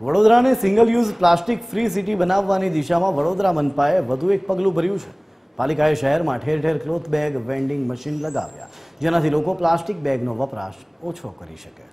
વડોદરાને single use plastic free city બનાવવાની દિશામાં વડોદરા મનપાએ વધુ એક પગલું ભર્યું છે. પાલિકાએ શહેરમાં ઠેર ઠેર ક્લોથ બેગ વેન્ડિંગ મશીન લગાવ્યા, જેનાથી લોકો પ્લાસ્ટિક બેગનો વપરાશ ઓછો કરી શકે.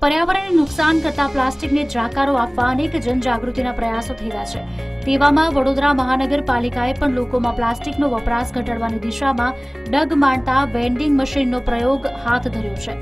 પર્યાવરણને નુકસાન કરતા પ્લાસ્ટિકને જાકારો આપવા અનેક જનજાગૃતિના પ્રયાસો થઈ છે. તેવામાં વડોદરા મહાનગરપાલિકાએ પણ લોકોમાં પ્લાસ્ટિકનો વપરાશ ઘટાડવાની દિશામાં ડગ માંડતા વેન્ડિંગ મશીનનો પ્રયોગ હાથ ધર્યો છે.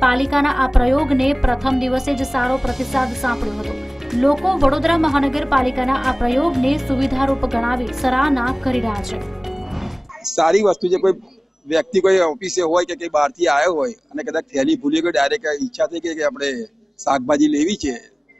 પાલિકાના આ પ્રયોગને પ્રથમ દિવસે જ સારો પ્રતિસાદ સાંપડ્યો હતો. લોકો વડોદરા મહાનગરપાલિકાના આ પ્રયોગને સુવિધારૂપ ગણાવી સરાહના કરી રહ્યા છે. સારી વસ્તુ છે, કોઈ વ્યક્તિ કોઈ ઓફિસે હોય કે કઈ બહારથી આવ્યો હોય અને કદાચ થેલી ભૂલી ગયો, ડાયરેક્ટ ઈચ્છા થઈ કે આપણે શાકભાજી લેવી છે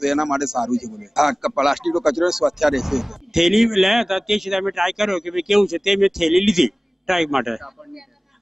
તો એના માટે સારું છે બોલે. હા પ્લાસ્ટિકનો કચરો સ્વચ્છ રહેશે. થેલી લયા હતા તે છતાં મેં ટ્રાય કર્યો કે ભાઈ કેવું છે? તે મેં થેલી લીધી ટ્રાય માટે.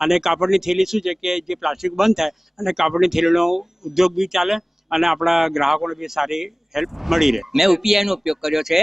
અને કાપડની થેલી શું છે કે જે પ્લાસ્ટિક બંધ થાય અને કાપડની થેલીનો ઉદ્યોગ બી ચાલે અને આપણા ગ્રાહકોને બી સારી હેલ્પ મળી રહે. મેં યુપીઆઈ નો ઉપયોગ કર્યો છે.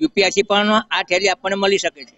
યુપીઆઈ થી પણ આ થેલી આપણને મળી શકે છે.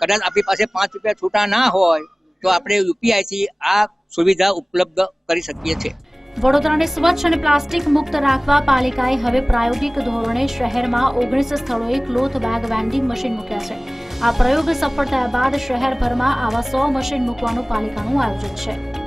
કદાચ આપણી પાસે પાંચ રૂપિયા છૂટા ના હોય તો આપણે યુપીઆઈ થી આ સુવિધા ઉપલબ્ધ કરી શકીએ છીએ. વડોદરાને સ્વચ્છ અને પ્લાસ્ટિક મુક્ત રાખવા પાલિકાએ હવે પ્રાયોગિક ધોરણે શહેરમાં ઓગણીસ સ્થળોએ ક્લોથ બેગ વેન્ડિંગ મશીન મૂક્યા છે. આ પ્રયોગ સફળ થયા બાદ શહેરભરમાં આવા સો મશીન મૂકવાનું પાલિકાનું આયોજન છે.